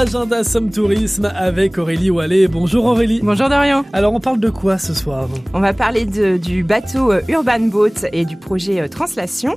Agenda Somme Tourisme avec Aurélie Wallet. Bonjour Aurélie. Bonjour Dorian. Alors on parle de quoi ce soir? On va parler de, du bateau euh, Urban Boat et du projet euh, Translation.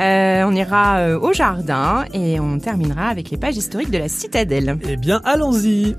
Euh, on ira au jardin et on terminera avec les pages historiques de la citadelle. Eh bien allons-y.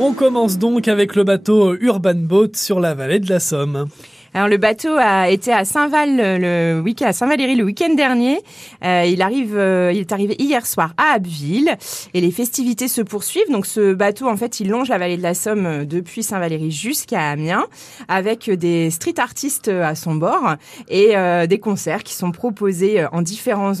On commence donc avec le bateau Urban Boat sur la vallée de la Somme. Alors le bateau a été à Saint-Val le week à Saint-Valéry le week-end dernier. Euh, il arrive, euh, il est arrivé hier soir à Abbeville et les festivités se poursuivent. Donc ce bateau en fait, il longe la vallée de la Somme euh, depuis Saint-Valéry jusqu'à Amiens avec des street artistes à son bord et euh, des concerts qui sont proposés en différents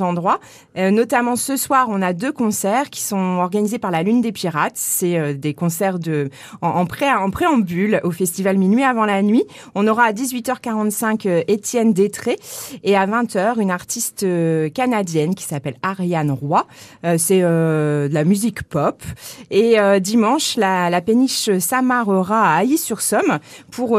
endroits. Euh, notamment ce soir, on a deux concerts qui sont organisés par la Lune des Pirates. C'est des concerts de en, en, pré, en préambule au festival Minuit avant la nuit. On aura à 18 18h45 euh, Étienne Détré et à 20h une artiste euh, canadienne qui s'appelle Ariane Roy. Euh, c'est de la musique pop. Et dimanche, la, la péniche s'amarrera à Ailly-sur-Somme pour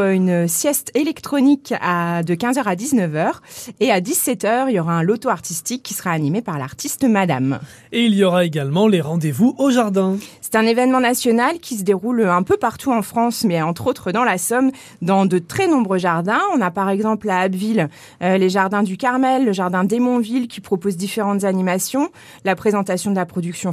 une sieste électronique à, de 15h à 19h. Et à 17h, il y aura un loto artistique qui sera animé par l'artiste Madame. Et il y aura également les rendez-vous au jardin. C'est un événement national qui se déroule un peu partout en France, mais entre autres dans la Somme, dans de très nombreux jardins on a par exemple à Abbeville euh, les jardins du Carmel, le jardin d'Emonville qui propose différentes animations, la présentation de la production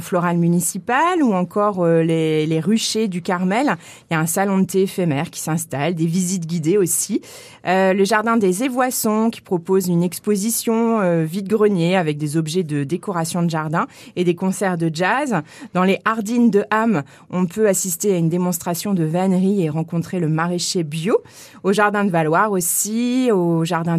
florale municipale ou encore euh, les, ruchers du Carmel. Il y a un salon de thé éphémère qui s'installe, des visites guidées aussi. Euh, le jardin des Évoissons qui propose une exposition vide-grenier avec des objets de décoration de jardin et des concerts de jazz. Dans les Hardines de Ham, on peut assister à une démonstration de vannerie et rencontrer le maraîcher bio. Au jardin de Valois, aussi, au jardin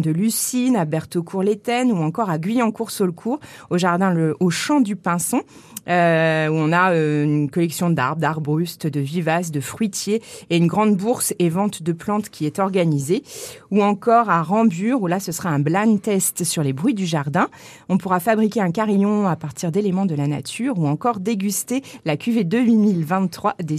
de Lucine, à Berthaud-Court-l'Étaine ou encore à Guyancourt-Saulcourt, au jardin au champ du Pinson, euh, où on a euh, une collection d'arbres, d'arbrustes, de vivaces, de fruitiers et une grande bourse et vente de plantes qui est organisée. Ou encore à Rambure, où là ce sera un blind test sur les bruits du jardin. On pourra fabriquer un carillon à partir d'éléments de la nature ou encore déguster la cuvée 2023 des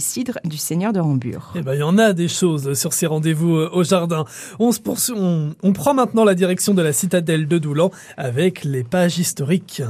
cidres du Seigneur de Rambure. Eh ben, il y en a des choses sur ces rendez-vous euh, au jardin. On, prend maintenant la direction de la citadelle de Doulan avec les pages historiques.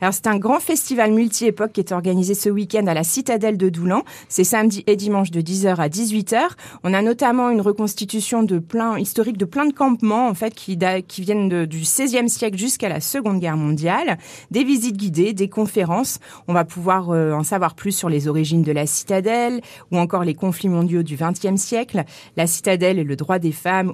Alors c'est un grand festival multi-époque qui est organisé ce week-end à la citadelle de Doulan. C'est samedi et dimanche de 10h à 18h. On a notamment une reconstitution de plein historique de plein de campements en fait qui, viennent du 16e siècle jusqu'à la Seconde Guerre mondiale, des visites guidées, des conférences. On va pouvoir euh, en savoir plus sur les origines de la citadelle ou encore les conflits mondiaux du 20e siècle, la citadelle et le droit des femmes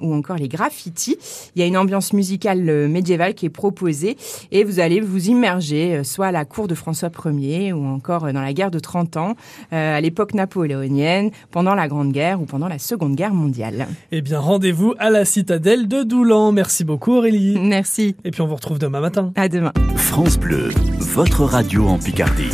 ou encore les graffitis. Il y a une ambiance musicale euh, médiévale qui est proposée et vous allez vous immerger euh, soit à la cour de François Ier ou encore dans la guerre de 30 ans, à l'époque napoléonienne, pendant la Grande Guerre ou pendant la Seconde Guerre mondiale. Eh bien, rendez-vous à la citadelle de Doulan. Merci beaucoup Aurélie. Merci. Et puis on vous retrouve demain matin. À demain. France Bleu, votre radio en Picardie.